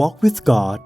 Walk with God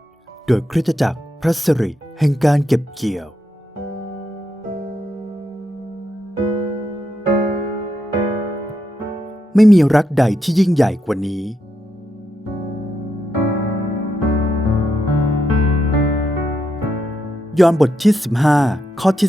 โดยคริสตจักรพระสิริแห่งการเก็บเกี่ยว ไม่มีรักใดที่ยิ่งใหญ่กว่านี้ ยอห์นบทที่ 15 ข้อที่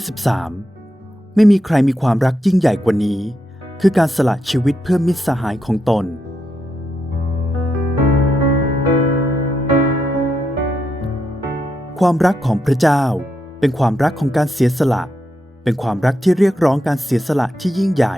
13 ไม่มีใครมีความรักยิ่งใหญ่กว่านี้ คือการสละชีวิตเพื่อมิตรสหายของตน ความรักของพระเจ้า เป็นความรักของการเสียสละ เป็นความรักที่เรียกร้องการเสียสละที่ยิ่งใหญ่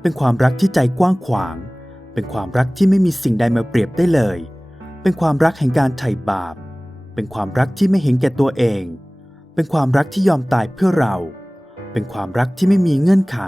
เป็นความรักที่ใจกว้างขวาง เป็นความรักที่ไม่มีสิ่งใดมาเปรียบได้เลย เป็นความรักแห่งการไถ่บาป เป็นความรักที่ไม่เห็นแก่ตัวเอง เป็นความรักที่ยอมตายเพื่อเรา เป็นความรักที่ไม่มีเงื่อนไข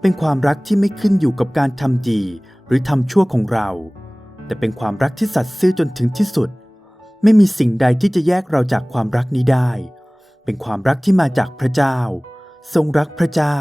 เป็นความรักที่ไม่ขึ้นอยู่กับการทำดีหรือทำชั่วของเรา แต่เป็นความรักที่สัตย์ซื่อจนถึงที่สุด ไม่มีสิ่งใดที่จะแยกเราจากความรักนี้ได้ เป็นความรักที่มาจากพระเจ้า ทรงรักพระเจ้า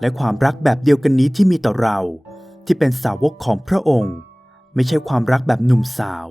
และความรักแบบเดียวกันนี้ที่มีต่อเรา ที่เป็นสาวกของพระองค์ ไม่ใช่ความรักแบบหนุ่มสาว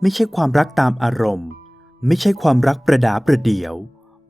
ไม่ใช่ความรักตามอารมณ์ ไม่ใช่ความรักประดาประเดียว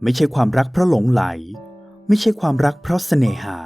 ไม่ใช่ความรักเพราะหลงไหล ไม่ใช่ความรักเพราะเสน่หา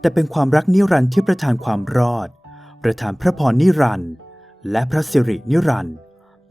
แต่เป็นความรักนิรันดร์ที่ประทานความรอด ประทานพระพรนิรันดร์และพระสิรินิรันดร์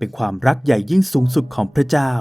เป็นความรักใหญ่ยิ่งสูงสุดของพระเจ้า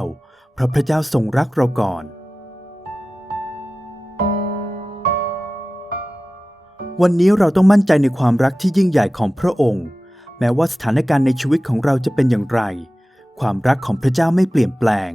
เพราะพระเจ้าทรงรักเราก่อน วันนี้เราต้องมั่นใจในความรักที่ยิ่งใหญ่ของพระองค์ แม้ว่าสถานการณ์ในชีวิตของเราจะเป็นอย่างไร ความรักของพระเจ้าไม่เปลี่ยนแปลง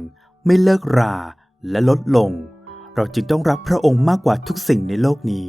ไม่เลิกราและลดลง เราจึงต้องรักพระองค์มากกว่าทุกสิ่งในโลกนี้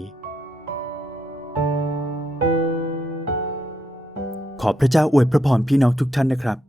ขอพระเจ้าอวยพระพรพี่น้องทุกท่านนะครับ